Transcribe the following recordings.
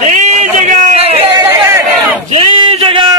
जी जगह जी जगह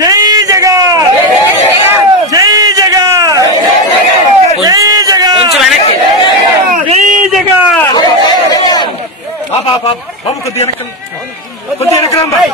जी जगह जी भाई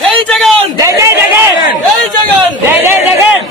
జై జగన్! జై జై జగన్! జై జగన్! జై జై జగన్!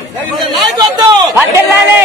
నాయకత్వం! వర్ధిల్లాలి!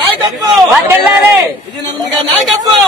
నాయకత్వం! వర్ధిల్లాలి! విజయనగరం గారి నాయకత్వం!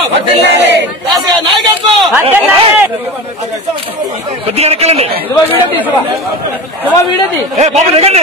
దాస గారి ఏ బాబు జగన్!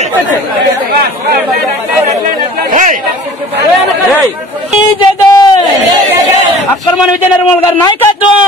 అక్రమ విజయ నిర్మల్ గారి నాయకత్వం!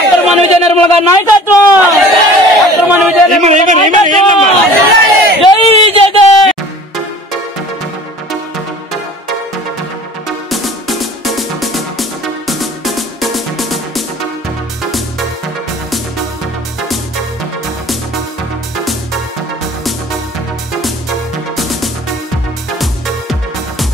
అక్రమ విజయ నిర్మల్ గారి నాయకత్వం!